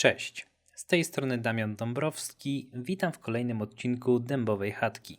Cześć, z tej strony Damian Dąbrowski. Witam w kolejnym odcinku Dębowej Chatki.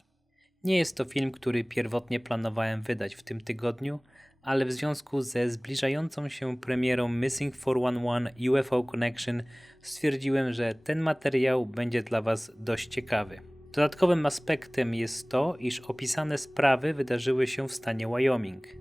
Nie jest to film, który pierwotnie planowałem wydać w tym tygodniu, ale w związku ze zbliżającą się premierą Missing 411 UFO Connection stwierdziłem, że ten materiał będzie dla Was dość ciekawy. Dodatkowym aspektem jest to, iż opisane sprawy wydarzyły się w stanie Wyoming.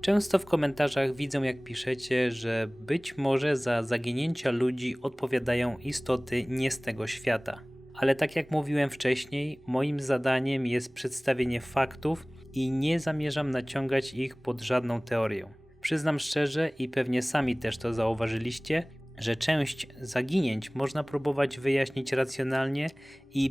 Często w komentarzach widzę, jak piszecie, że być może za zaginięcia ludzi odpowiadają istoty nie z tego świata. Ale tak jak mówiłem wcześniej, moim zadaniem jest przedstawienie faktów i nie zamierzam naciągać ich pod żadną teorię. Przyznam szczerze i pewnie sami też to zauważyliście, że część zaginięć można próbować wyjaśnić racjonalnie i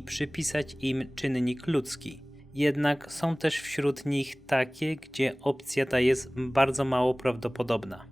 przypisać im czynnik ludzki. Jednak są też wśród nich takie, gdzie opcja ta jest bardzo mało prawdopodobna.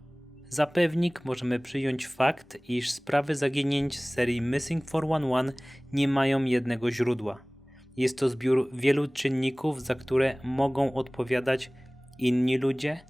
Za pewnik możemy przyjąć fakt, iż sprawy zaginięć z serii Missing 411 nie mają jednego źródła. Jest to zbiór wielu czynników, za które mogą odpowiadać inni ludzie,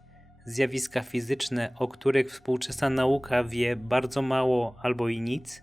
zjawiska fizyczne, o których współczesna nauka wie bardzo mało albo i nic,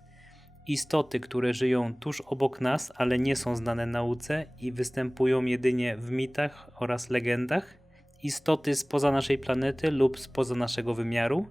istoty, które żyją tuż obok nas, ale nie są znane nauce i występują jedynie w mitach oraz legendach, istoty spoza naszej planety lub spoza naszego wymiaru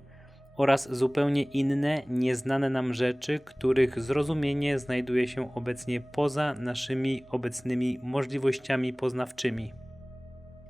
oraz zupełnie inne, nieznane nam rzeczy, których zrozumienie znajduje się obecnie poza naszymi obecnymi możliwościami poznawczymi.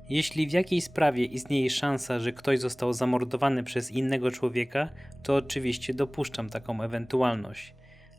Jeśli w jakiejś sprawie istnieje szansa, że ktoś został zamordowany przez innego człowieka, to oczywiście dopuszczam taką ewentualność.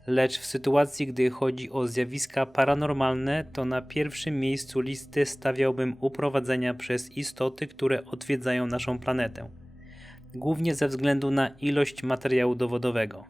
Lecz w sytuacji, gdy chodzi o zjawiska paranormalne, to na pierwszym miejscu listy stawiałbym uprowadzenia przez istoty, które odwiedzają naszą planetę. Głównie ze względu na ilość materiału dowodowego.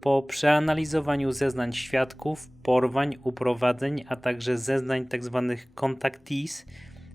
Po przeanalizowaniu zeznań świadków, porwań, uprowadzeń, a także zeznań tzw. contactees,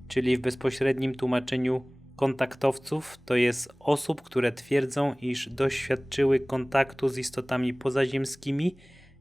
czyli w bezpośrednim tłumaczeniu kontaktowców, to jest osób, które twierdzą, iż doświadczyły kontaktu z istotami pozaziemskimi,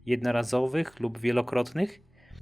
jednorazowych lub wielokrotnych.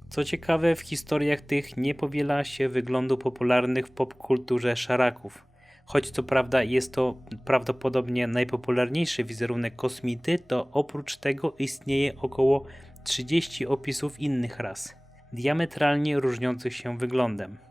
Co ciekawe, w historiach tych nie powiela się wyglądu popularnych w popkulturze szaraków. Choć co prawda jest to prawdopodobnie najpopularniejszy wizerunek kosmity, to oprócz tego istnieje około 30 opisów innych ras, diametralnie różniących się wyglądem.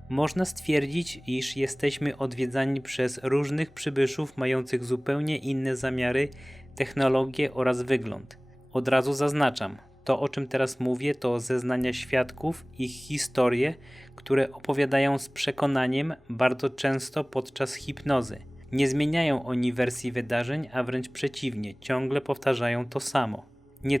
Można stwierdzić, iż jesteśmy odwiedzani przez różnych przybyszów mających zupełnie inne zamiary, technologie oraz wygląd. Od razu zaznaczam, to o czym teraz mówię to zeznania świadków, ich historie, które opowiadają z przekonaniem, bardzo często podczas hipnozy. Nie zmieniają oni wersji wydarzeń, a wręcz przeciwnie, ciągle powtarzają to samo. Nie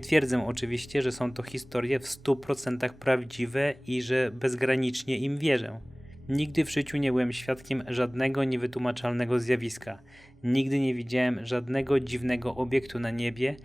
twierdzę oczywiście, że są to historie w 100% prawdziwe i że bezgranicznie im wierzę. Nigdy w życiu nie byłem świadkiem żadnego niewytłumaczalnego zjawiska. Nigdy nie widziałem żadnego dziwnego obiektu na niebie,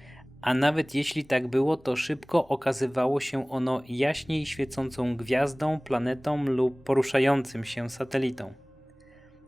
a nawet jeśli tak było, to szybko okazywało się ono jaśniej świecącą gwiazdą, planetą lub poruszającym się satelitą.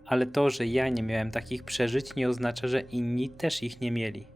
Ale to, że ja nie miałem takich przeżyć, nie oznacza, że inni też ich nie mieli.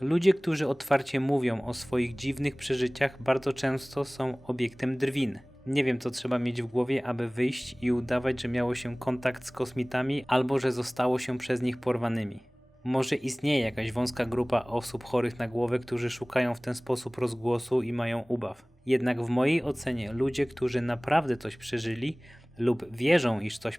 Ludzie, którzy otwarcie mówią o swoich dziwnych przeżyciach, bardzo często są obiektem drwin. Nie wiem, co trzeba mieć w głowie, aby wyjść i udawać, że miało się kontakt z kosmitami albo że zostało się przez nich porwanymi. Może istnieje jakaś wąska grupa osób chorych na głowę, którzy szukają w ten sposób rozgłosu i mają ubaw. Jednak w mojej ocenie ludzie, którzy naprawdę coś przeżyli lub wierzą, iż coś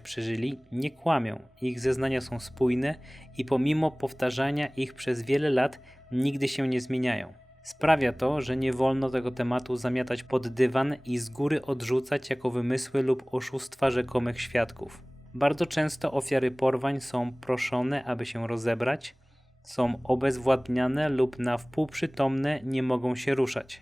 przeżyli, nie kłamią. Ich zeznania są spójne i pomimo powtarzania ich przez wiele lat nigdy się nie zmieniają. Sprawia to, że nie wolno tego tematu zamiatać pod dywan i z góry odrzucać jako wymysły lub oszustwa rzekomych świadków. Bardzo często ofiary porwań są proszone, aby się rozebrać, są obezwładniane lub na wpół przytomne nie mogą się ruszać,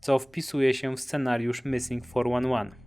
co wpisuje się w scenariusz Missing 411.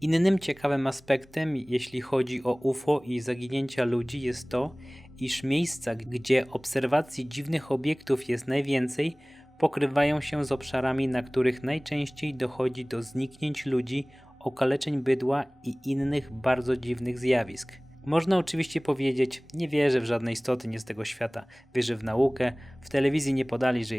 Innym ciekawym aspektem, jeśli chodzi o UFO i zaginięcia ludzi, jest to, iż miejsca, gdzie obserwacji dziwnych obiektów jest najwięcej, pokrywają się z obszarami, na których najczęściej dochodzi do zniknięć ludzi, okaleczeń bydła i innych bardzo dziwnych zjawisk. Można oczywiście powiedzieć, nie wierzę w żadne istoty nie z tego świata, wierzę w naukę, w telewizji nie podali, że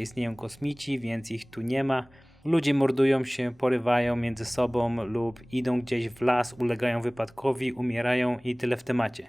istnieją kosmici, więc ich tu nie ma. Ludzie mordują się, porywają między sobą lub idą gdzieś w las, ulegają wypadkowi, umierają i tyle w temacie.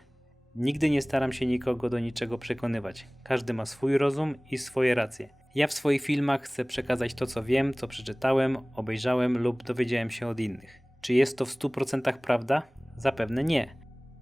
Nigdy nie staram się nikogo do niczego przekonywać. Każdy ma swój rozum i swoje racje. Ja w swoich filmach chcę przekazać to, co wiem, co przeczytałem, obejrzałem lub dowiedziałem się od innych. Czy jest to w 100% prawda? Zapewne nie.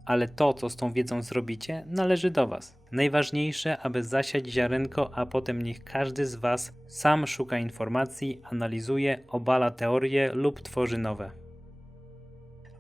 Ale to, co z tą wiedzą zrobicie, należy do Was. Najważniejsze, aby zasiać ziarenko, a potem niech każdy z Was sam szuka informacji, analizuje, obala teorie lub tworzy nowe.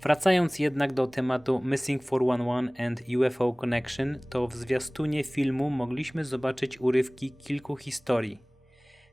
Wracając jednak do tematu Missing 411 and UFO Connection, to w zwiastunie filmu mogliśmy zobaczyć urywki kilku historii.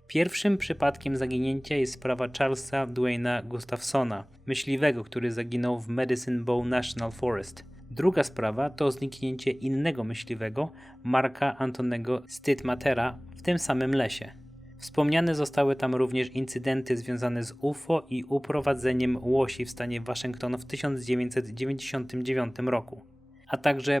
Pierwszym przypadkiem zaginięcia jest sprawa Charlesa Dwayna Gustafsona, myśliwego, który zaginął w Medicine Bow National Forest. Druga sprawa to zniknięcie innego myśliwego, Marka Antonego Stitmatera, w tym samym lesie. Wspomniane zostały tam również incydenty związane z UFO i uprowadzeniem łosi w stanie Waszyngton w 1999 roku, a także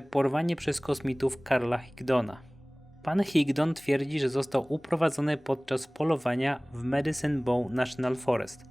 porwanie przez kosmitów Karla Higdona. Pan Higdon twierdzi, że został uprowadzony podczas polowania w Medicine Bow National Forest,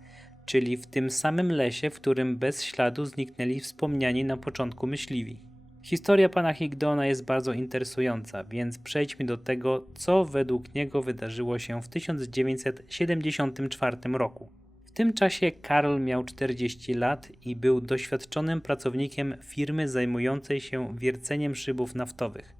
czyli w tym samym lesie, w którym bez śladu zniknęli wspomniani na początku myśliwi. Historia pana Higdona jest bardzo interesująca, więc przejdźmy do tego, co według niego wydarzyło się w 1974 roku. W tym czasie Karl miał 40 lat i był doświadczonym pracownikiem firmy zajmującej się wierceniem szybów naftowych.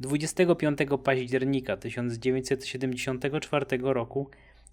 25 października 1974 roku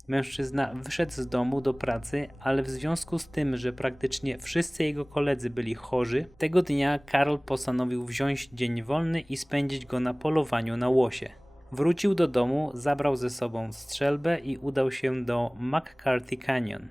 mężczyzna wyszedł z domu do pracy, ale w związku z tym, że praktycznie wszyscy jego koledzy byli chorzy, tego dnia Karl postanowił wziąć dzień wolny i spędzić go na polowaniu na łosie. Wrócił do domu, zabrał ze sobą strzelbę i udał się do McCarthy Canyon.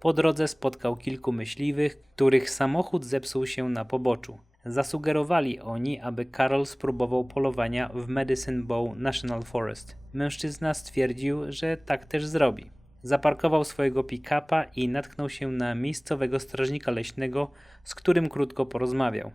Po drodze spotkał kilku myśliwych, których samochód zepsuł się na poboczu. Zasugerowali oni, aby Karol spróbował polowania w Medicine Bow National Forest. Mężczyzna stwierdził, że tak też zrobi. Zaparkował swojego pick-upa i natknął się na miejscowego strażnika leśnego, z którym krótko porozmawiał.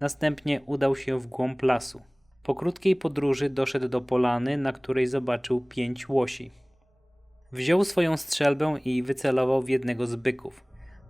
Następnie udał się w głąb lasu. Po krótkiej podróży doszedł do polany, na której zobaczył pięć łosi. Wziął swoją strzelbę i wycelował w jednego z byków.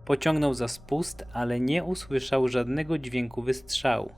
Pociągnął za spust, ale nie usłyszał żadnego dźwięku wystrzału.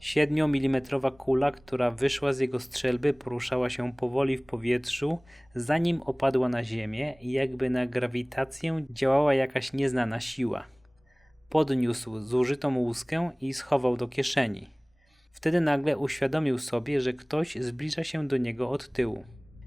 7-milimetrowa kula, która wyszła z jego strzelby, poruszała się powoli w powietrzu, zanim opadła na ziemię jakby na grawitację działała jakaś nieznana siła. Podniósł zużytą łuskę i schował do kieszeni. Wtedy nagle uświadomił sobie, że ktoś zbliża się do niego od tyłu.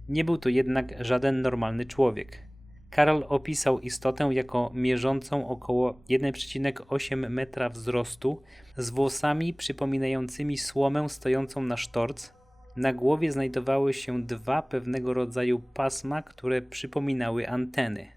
Nie był to jednak żaden normalny człowiek. Karol opisał istotę jako mierzącą około 1,8 metra wzrostu, z włosami przypominającymi słomę stojącą na sztorc. Na głowie znajdowały się dwa pewnego rodzaju pasma, które przypominały anteny.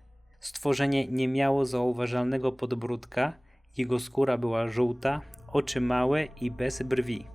Stworzenie nie miało zauważalnego podbródka, jego skóra była żółta, oczy małe i bez brwi.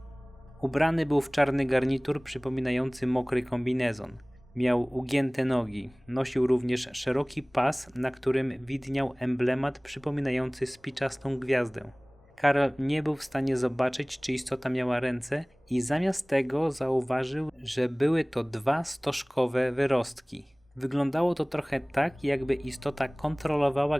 Ubrany był w czarny garnitur przypominający mokry kombinezon. Miał ugięte nogi. Nosił również szeroki pas, na którym widniał emblemat przypominający spiczastą gwiazdę. Karol nie był w stanie zobaczyć, czy istota miała ręce, i zamiast tego zauważył, że były to dwa stożkowe wyrostki. Wyglądało to trochę tak, jakby istota kontrolowała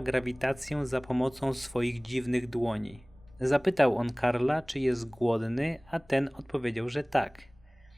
grawitację za pomocą swoich dziwnych dłoni. Zapytał on Karla, czy jest głodny, a ten odpowiedział, że tak.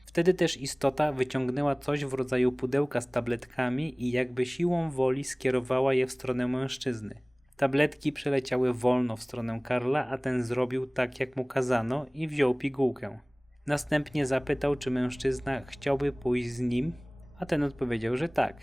Wtedy też istota wyciągnęła coś w rodzaju pudełka z tabletkami i jakby siłą woli skierowała je w stronę mężczyzny. Tabletki przeleciały wolno w stronę Karla, a ten zrobił tak, jak mu kazano i wziął pigułkę. Następnie zapytał, czy mężczyzna chciałby pójść z nim, a ten odpowiedział, że tak.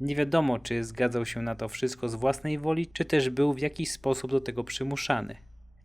Nie wiadomo, czy zgadzał się na to wszystko z własnej woli, czy też był w jakiś sposób do tego przymuszany.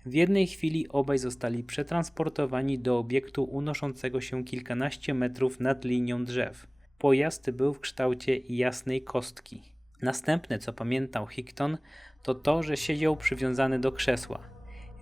W jednej chwili obaj zostali przetransportowani do obiektu unoszącego się kilkanaście metrów nad linią drzew. Pojazd był w kształcie jasnej kostki. Następne, co pamiętał Hickton, to to, że siedział przywiązany do krzesła.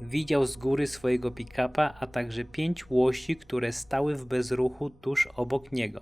Widział z góry swojego pick-upa, a także pięć łosi, które stały w bezruchu tuż obok niego.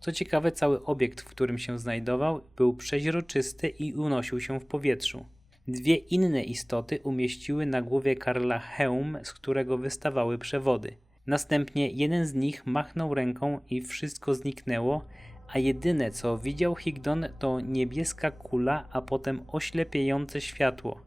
Co ciekawe, cały obiekt, w którym się znajdował, był przeźroczysty i unosił się w powietrzu. Dwie inne istoty umieściły na głowie Karla hełm, z którego wystawały przewody. Następnie jeden z nich machnął ręką i wszystko zniknęło, a jedyne co widział Higdon to niebieska kula, a potem oślepiające światło.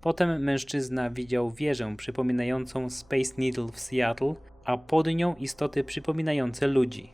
Potem mężczyzna widział wieżę przypominającą Space Needle w Seattle, a pod nią istoty przypominające ludzi.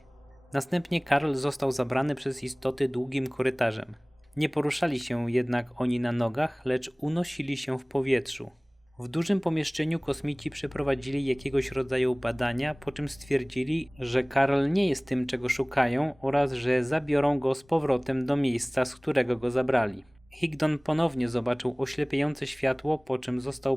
Następnie Karl został zabrany przez istoty długim korytarzem. Nie poruszali się jednak oni na nogach, lecz unosili się w powietrzu. W dużym pomieszczeniu kosmici przeprowadzili jakiegoś rodzaju badania, po czym stwierdzili, że Karl nie jest tym, czego szukają oraz że zabiorą go z powrotem do miejsca, z którego go zabrali. Higdon ponownie zobaczył oślepiające światło, po czym został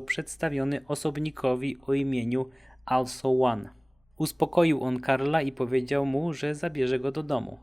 przedstawiony osobnikowi o imieniu Also One. Uspokoił on Karla i powiedział mu, że zabierze go do domu.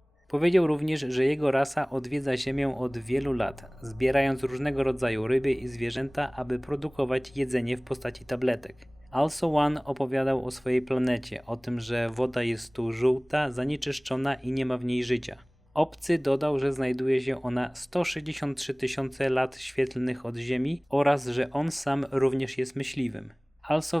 Powiedział również, że jego rasa odwiedza Ziemię od wielu lat, zbierając różnego rodzaju ryby i zwierzęta, aby produkować jedzenie w postaci tabletek. Also One opowiadał o swojej planecie, o tym, że woda jest tu żółta, zanieczyszczona i nie ma w niej życia. Obcy dodał, że znajduje się ona 163 tysiące lat świetlnych od Ziemi oraz że on sam również jest myśliwym. Also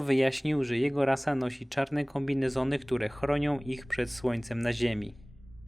wyjaśnił, że jego rasa nosi czarne kombinezony, które chronią ich przed słońcem na Ziemi.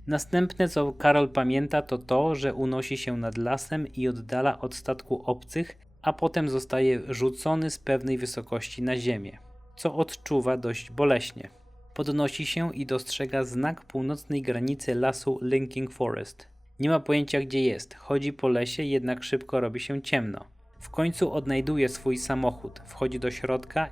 Następne, co Karol pamięta, to to, że unosi się nad lasem i oddala od statku obcych, a potem zostaje rzucony z pewnej wysokości na ziemię, co odczuwa dość boleśnie. Podnosi się i dostrzega znak północnej granicy lasu Linking Forest. Nie ma pojęcia gdzie jest, chodzi po lesie, jednak szybko robi się ciemno. W końcu odnajduje swój samochód, wchodzi do środka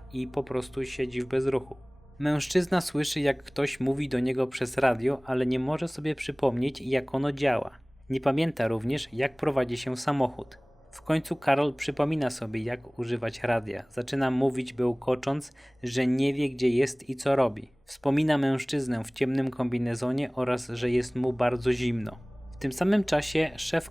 i po prostu siedzi w bezruchu. Mężczyzna słyszy, jak ktoś mówi do niego przez radio, ale nie może sobie przypomnieć, jak ono działa. Nie pamięta również, jak prowadzi się samochód. W końcu Karol przypomina sobie, jak używać radia. Zaczyna mówić bełkocząc, że nie wie, gdzie jest i co robi. Wspomina mężczyznę w ciemnym kombinezonie oraz, że jest mu bardzo zimno. W tym samym czasie szef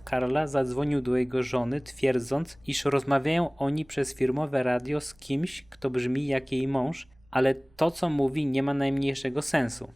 Karla zadzwonił do jego żony, twierdząc, iż rozmawiają oni przez firmowe radio z kimś, kto brzmi jak jej mąż, ale to, co mówi, nie ma najmniejszego sensu.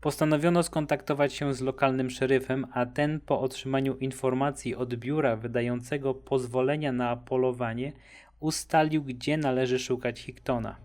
Postanowiono skontaktować się z lokalnym szeryfem, a ten po otrzymaniu informacji od biura wydającego pozwolenia na polowanie ustalił, gdzie należy szukać Hicktona.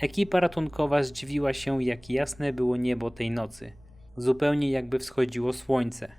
Ekipa ratunkowa zdziwiła się, jak jasne było niebo tej nocy. Zupełnie jakby wschodziło słońce.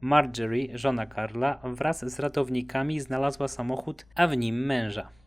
Marjorie, żona Karla, wraz z ratownikami znalazła samochód, a w nim męża.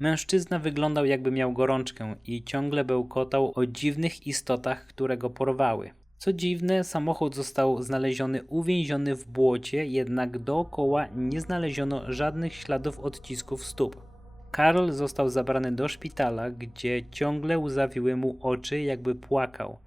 Mężczyzna wyglądał jakby miał gorączkę i ciągle bełkotał o dziwnych istotach, które go porwały. Co dziwne, samochód został znaleziony uwięziony w błocie, jednak dookoła nie znaleziono żadnych śladów odcisków stóp. Karol został zabrany do szpitala, gdzie ciągle łzawiły mu oczy, jakby płakał.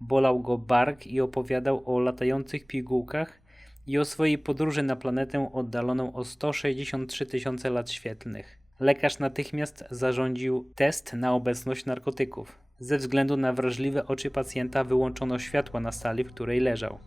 Bolał go bark i opowiadał o latających pigułkach i o swojej podróży na planetę oddaloną o 163 tysiące lat świetlnych. Lekarz natychmiast zarządził test na obecność narkotyków. Ze względu na wrażliwe oczy pacjenta wyłączono światła na sali, w której leżał.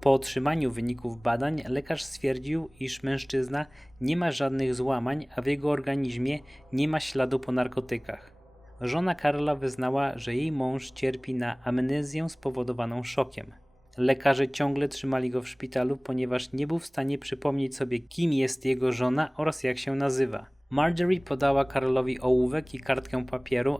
Po otrzymaniu wyników badań lekarz stwierdził, iż mężczyzna nie ma żadnych złamań, a w jego organizmie nie ma śladu po narkotykach. Żona Karla wyznała, że jej mąż cierpi na amnezję spowodowaną szokiem. Lekarze ciągle trzymali go w szpitalu, ponieważ nie był w stanie przypomnieć sobie, kim jest jego żona oraz jak się nazywa. Marjorie podała Karolowi ołówek i kartkę papieru,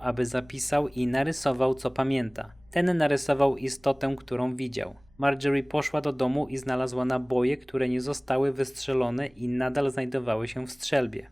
aby zapisał i narysował, co pamięta. Ten narysował istotę, którą widział. Marjorie poszła do domu i znalazła naboje, które nie zostały wystrzelone i nadal znajdowały się w strzelbie.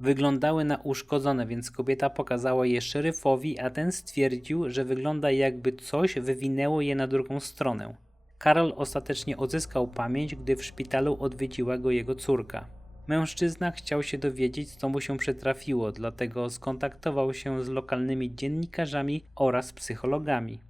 Wyglądały na uszkodzone, więc kobieta pokazała je szeryfowi, a ten stwierdził, że wygląda jakby coś wywinęło je na drugą stronę. Karol ostatecznie odzyskał pamięć, gdy w szpitalu odwiedziła go jego córka. Mężczyzna chciał się dowiedzieć, co mu się przytrafiło, dlatego skontaktował się z lokalnymi dziennikarzami oraz psychologami.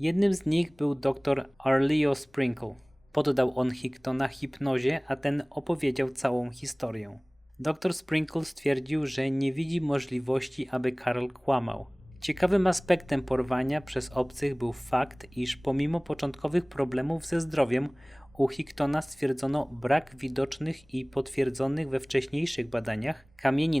Jednym z nich był dr Arleo Sprinkle. Poddał on Hicktona hipnozie, a ten opowiedział całą historię. Dr Sprinkle stwierdził, że nie widzi możliwości, aby Karl kłamał. Ciekawym aspektem porwania przez obcych był fakt, iż pomimo początkowych problemów ze zdrowiem, u Hicktona stwierdzono brak widocznych i potwierdzonych we wcześniejszych badaniach kamieni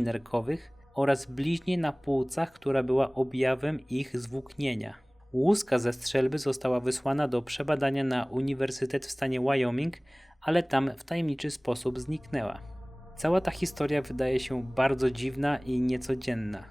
nerkowych oraz bliźnie na płucach, która była objawem ich zwłóknienia. Łuska ze strzelby została wysłana do przebadania na Uniwersytet w stanie Wyoming, ale tam w tajemniczy sposób zniknęła. Cała ta historia wydaje się bardzo dziwna i niecodzienna.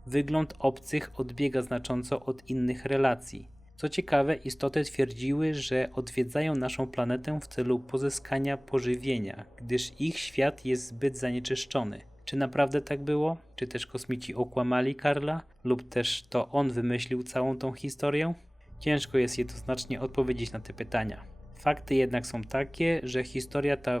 Wygląd obcych odbiega znacząco od innych relacji. Co ciekawe, istoty twierdziły, że odwiedzają naszą planetę w celu pozyskania pożywienia, gdyż ich świat jest zbyt zanieczyszczony. Czy naprawdę tak było? Czy też kosmici okłamali Karla? Lub też to on wymyślił całą tą historię? Ciężko jest jednoznacznie odpowiedzieć na te pytania. Fakty jednak są takie, że historia ta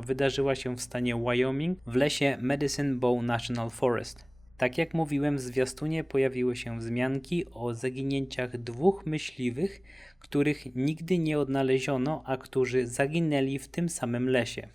wydarzyła się w stanie Wyoming w lesie Medicine Bow National Forest. Tak jak mówiłem, w zwiastunie pojawiły się wzmianki o zaginięciach dwóch myśliwych, których nigdy nie odnaleziono, a którzy zaginęli w tym samym lesie.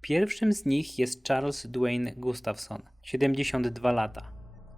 Pierwszym z nich jest Charles Dwayne Gustafson, 72 lata.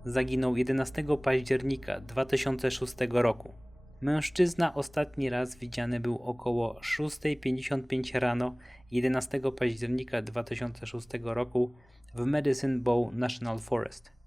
Zaginął 11 października 2006 roku. Mężczyzna ostatni raz widziany był około 6.55 rano 11 października 2006 roku w Medicine Bow National Forest,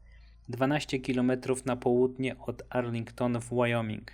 12 km na południe od Arlington w Wyoming.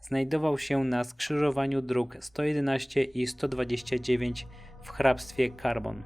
Znajdował się na skrzyżowaniu dróg 111 i 129 w hrabstwie Carbon.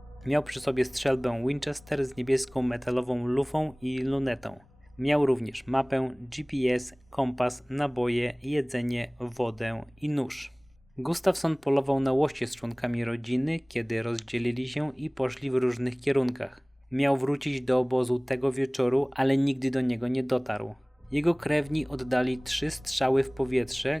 Miał przy sobie strzelbę Winchester z niebieską metalową lufą i lunetą. Miał również mapę, GPS, kompas, naboje, jedzenie, wodę i nóż. Gustafson polował na łosie z członkami rodziny, kiedy rozdzielili się i poszli w różnych kierunkach. Miał wrócić do obozu tego wieczoru, ale nigdy do niego nie dotarł. Jego krewni oddali trzy strzały w powietrze,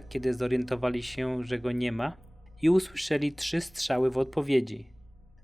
kiedy zorientowali się, że go nie ma, i usłyszeli trzy strzały w odpowiedzi.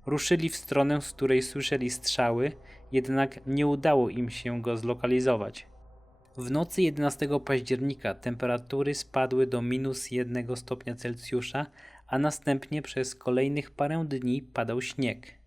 Ruszyli w stronę, z której słyszeli strzały, jednak nie udało im się go zlokalizować. W nocy 11 października temperatury spadły do minus 1 stopnia Celsjusza, a następnie przez kolejnych parę dni padał śnieg.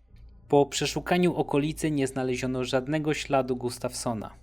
Po przeszukaniu okolicy nie znaleziono żadnego śladu Gustafsona.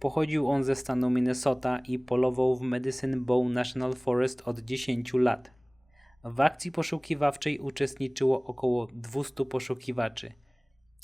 Pochodził on ze stanu Minnesota i polował w Medicine Bow National Forest od 10 lat. W akcji poszukiwawczej uczestniczyło około 200 poszukiwaczy.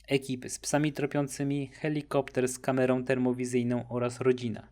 Ekipy z psami tropiącymi, helikopter z kamerą termowizyjną oraz rodzina.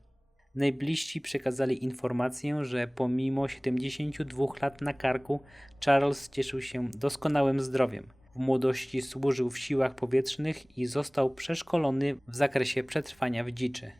Najbliżsi przekazali informację, że pomimo 72 lat na karku, Charles cieszył się doskonałym zdrowiem. W młodości służył w siłach powietrznych i został przeszkolony w zakresie przetrwania w dziczy.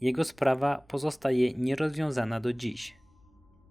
Jego sprawa pozostaje nierozwiązana do dziś.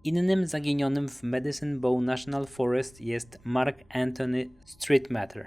Innym zaginionym w Medicine Bow National Forest jest Mark Anthony Streetmatter,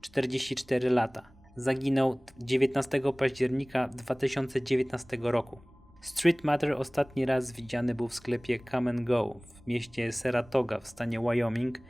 44 lata. Zaginął 19 października 2019 roku. Streetmatter ostatni raz widziany był w sklepie Come and Go w mieście Saratoga w stanie Wyoming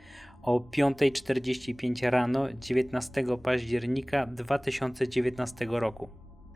o 5.45 rano 19 października 2019 roku.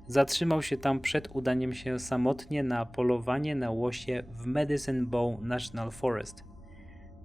Zatrzymał się tam przed udaniem się samotnie na polowanie na łosie w Medicine Bow National Forest.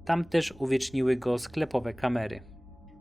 Tam też uwieczniły go sklepowe kamery.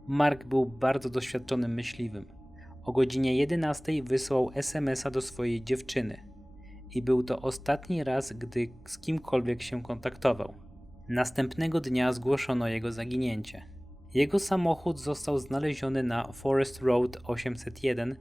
Mark był bardzo doświadczonym myśliwym. O godzinie 11 wysłał SMS-a do swojej dziewczyny i był to ostatni raz, gdy z kimkolwiek się kontaktował. Następnego dnia zgłoszono jego zaginięcie. Jego samochód został znaleziony na Forest Road 801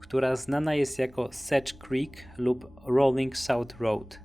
która znana jest jako Sedge Creek lub Rolling South Road.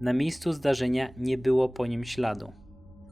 Na miejscu zdarzenia nie było po nim śladu.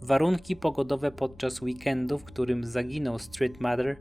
Warunki pogodowe podczas weekendu, w którym zaginął Street Mother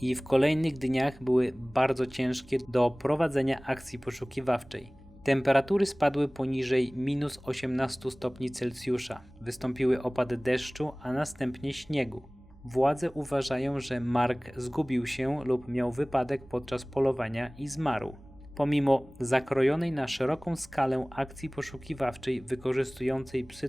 i w kolejnych dniach były bardzo ciężkie do prowadzenia akcji poszukiwawczej. Temperatury spadły poniżej minus 18 stopni Celsjusza, wystąpiły opady deszczu, a następnie śniegu. Władze uważają, że Mark zgubił się lub miał wypadek podczas polowania i zmarł. Pomimo zakrojonej na szeroką skalę akcji poszukiwawczej wykorzystującej psy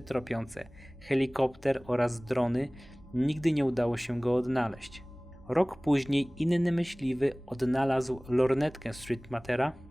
tropiące, helikopter oraz drony, nigdy nie udało się go odnaleźć. Rok później inny myśliwy odnalazł lornetkę Streetmatera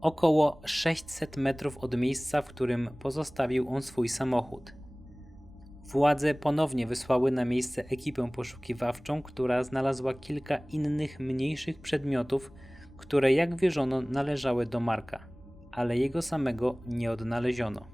około 600 metrów od miejsca, w którym pozostawił on swój samochód. Władze ponownie wysłały na miejsce ekipę poszukiwawczą, która znalazła kilka innych mniejszych przedmiotów, które jak wierzono należały do Marka, ale jego samego nie odnaleziono.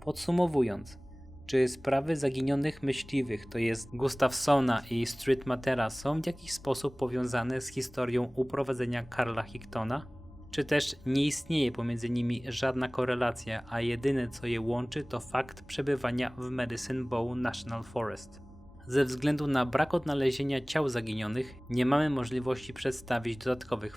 Podsumowując, czy sprawy zaginionych myśliwych, to jest Gustafsona i Streetmatera, są w jakiś sposób powiązane z historią uprowadzenia Karla Hicktona? Czy też nie istnieje pomiędzy nimi żadna korelacja, a jedyne co je łączy to fakt przebywania w Medicine Bow National Forest. Ze względu na brak odnalezienia ciał zaginionych, nie mamy możliwości przedstawić dodatkowych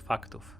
faktów.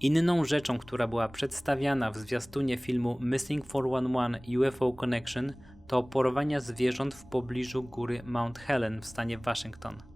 Inną rzeczą, która była przedstawiana w zwiastunie filmu Missing 411 UFO Connection, to porowania zwierząt w pobliżu góry Mount Helen w stanie Waszyngton.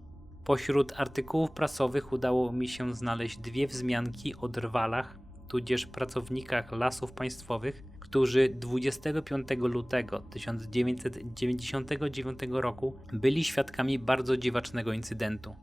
Pośród artykułów prasowych udało mi się znaleźć dwie wzmianki o drwalach, tudzież pracownikach lasów państwowych, którzy 25 lutego 1999 roku byli świadkami bardzo dziwacznego incydentu.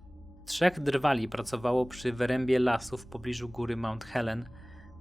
Trzech drwali pracowało przy wyrębie lasu w pobliżu góry Mount Helen,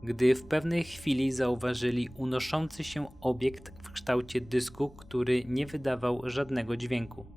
gdy w pewnej chwili zauważyli unoszący się obiekt w kształcie dysku, który nie wydawał żadnego dźwięku.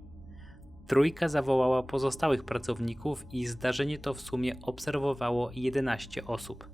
Trójka zawołała pozostałych pracowników i zdarzenie to w sumie obserwowało 11 osób.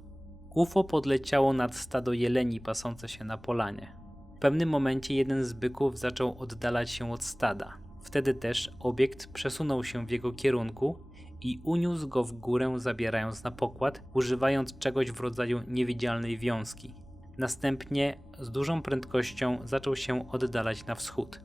UFO podleciało nad stado jeleni pasące się na polanie. W pewnym momencie jeden z byków zaczął oddalać się od stada. Wtedy też obiekt przesunął się w jego kierunku i uniósł go w górę, zabierając na pokład, używając czegoś w rodzaju niewidzialnej wiązki. Następnie z dużą prędkością zaczął się oddalać na wschód.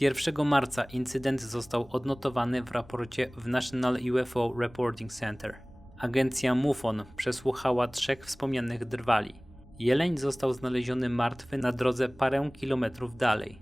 1 marca incydent został odnotowany w raporcie w National UFO Reporting Center. Agencja MUFON przesłuchała trzech wspomnianych drwali. Jeleń został znaleziony martwy na drodze parę kilometrów dalej.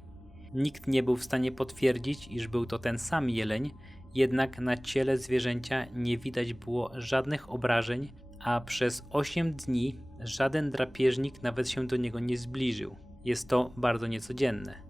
Nikt nie był w stanie potwierdzić, iż był to ten sam jeleń, jednak na ciele zwierzęcia nie widać było żadnych obrażeń, a przez 8 dni żaden drapieżnik nawet się do niego nie zbliżył. Jest to bardzo niecodzienne.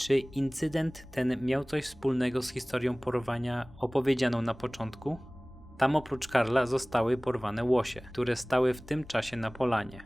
Czy incydent ten miał coś wspólnego z historią porwania opowiedzianą na początku? Tam oprócz Karla zostały porwane łosie, które stały w tym czasie na polanie.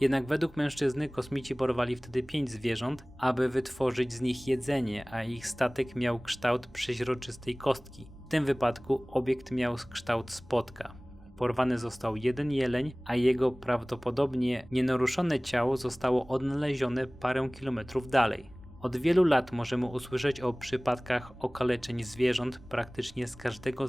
Jednak według mężczyzny kosmici porwali wtedy pięć zwierząt, aby wytworzyć z nich jedzenie, a ich statek miał kształt przeźroczystej kostki. W tym wypadku obiekt miał kształt spotka. Porwany został jeden jeleń, a jego prawdopodobnie nienaruszone ciało zostało odnalezione parę kilometrów dalej. Od wielu lat możemy usłyszeć o przypadkach okaleczeń zwierząt praktycznie z każdego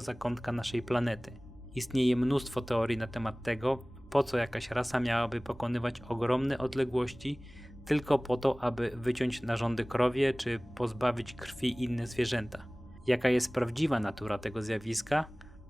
zakątka naszej planety. Istnieje mnóstwo teorii na temat tego, po co jakaś rasa miałaby pokonywać ogromne odległości tylko po to, aby wyciąć narządy krowie czy pozbawić krwi inne zwierzęta. Jaka jest prawdziwa natura tego zjawiska,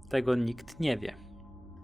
tego nikt nie wie.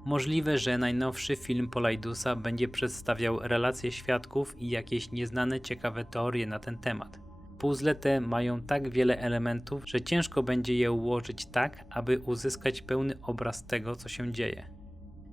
Możliwe, że najnowszy film Polaidusa będzie przedstawiał relacje świadków i jakieś nieznane ciekawe teorie na ten temat. Puzzle te mają tak wiele elementów, że ciężko będzie je ułożyć tak, aby uzyskać pełny obraz tego, co się dzieje.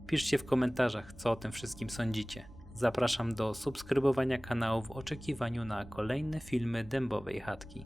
Piszcie w komentarzach, co o tym wszystkim sądzicie. Zapraszam do subskrybowania kanału w oczekiwaniu na kolejne filmy Dębowej Chatki.